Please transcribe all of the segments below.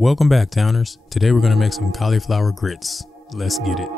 Welcome back, Towners. Today we're going to make some cauliflower grits. Let's get it.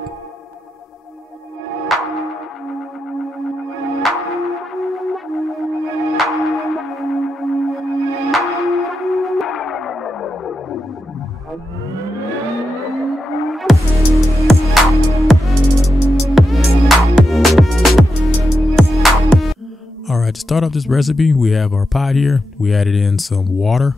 All right, to start off this recipe, we have our pot here. We added in some water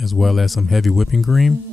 as well as some heavy whipping cream.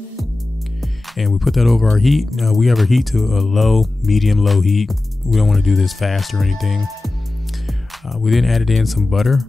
And we put that over our heat. Now we have our heat to a low, medium low heat. We don't want to do this fast or anything. Uh, we then added in some butter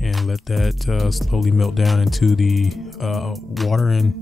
and let that uh, slowly melt down into the uh, water and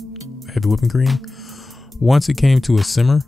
heavy whipping cream. Once it came to a simmer,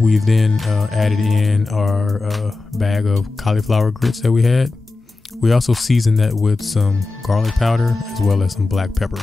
we then uh, added in our uh, bag of cauliflower grits that we had. We also seasoned that with some garlic powder as well as some black pepper.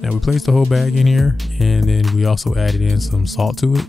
Now we placed the whole bag in here and then we also added in some salt to it.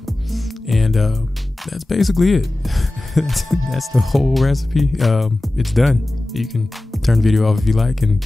And uh, that's basically it. that's, that's, the whole recipe. Um, it's done. You can turn the video off if you like and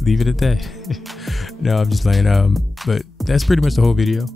leave it at that. no, I'm just playing. Um, but that's pretty much the whole video.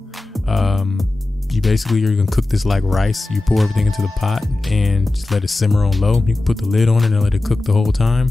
Um, you basically you're gonna cook this like rice. You pour everything into the pot and just let it simmer on low. You can put the lid on it and let it cook the whole time.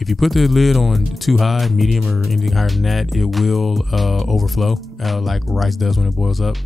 If you put the lid on too high, medium, or anything higher than that, it will uh, overflow uh, like rice does when it boils up.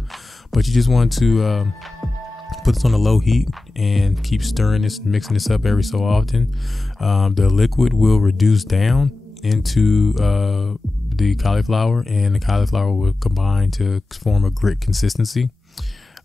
But you just want to um, put this on a low heat and keep stirring this, mixing this up every so often. Um, the liquid will reduce down into uh, the cauliflower and the cauliflower will combine to form a grit consistency.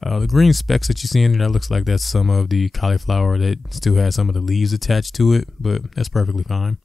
Uh, the green specks that you see in there, that looks like that's some of the cauliflower that still has some of the leaves attached to it, but that's perfectly fine,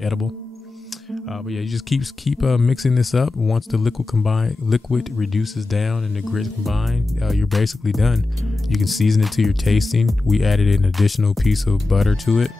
edible. Uh, but yeah, you just keep keep uh, mixing this up. Once the liquid combine liquid reduces down and the grits combine, uh, you're basically done. You can season it to your tasting. We added an additional piece of butter to it.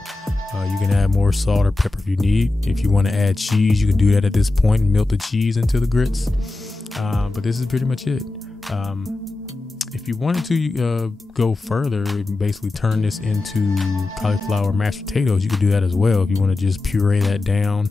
Uh, you can add more salt or pepper if you need. If you want to add cheese, you can do that at this point and melt the cheese into the grits. Uh, but this is pretty much it. Um, if you wanted to uh, go further, and basically turn this into cauliflower mashed potatoes, you could do that as well. If you want to just puree that down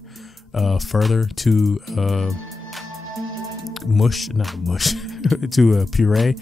uh, further to uh, mush, not mush, to a puree,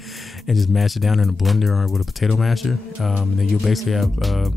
and just mash it down in a blender or with a potato masher, um, and then you'll basically have uh,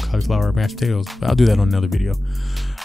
cauliflower mashed potatoes. I'll do that on another video.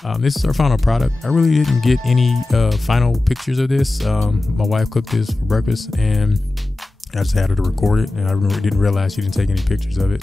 Um, this is our final product. I really didn't get any uh, final pictures of this. Um, my wife cooked this for breakfast, and I just had her to record it, and I didn't realize she didn't take any pictures of it.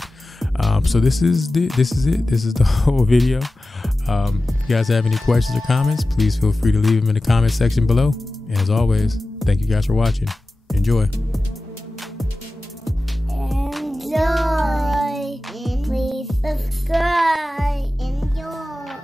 Um, so this is the, this is it. This is the whole video. Um, if you guys have any questions or comments, please feel free to leave them in the comment section below. And as always, thank you guys for watching. Enjoy. Enjoy. Please subscribe. Enjoy.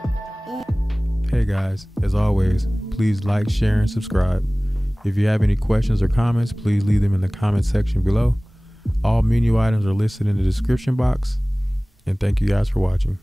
Hey guys, as always, please like, share, and subscribe. If you have any questions or comments, please leave them in the comment section below. All menu items are listed in the description box. And thank you guys for watching.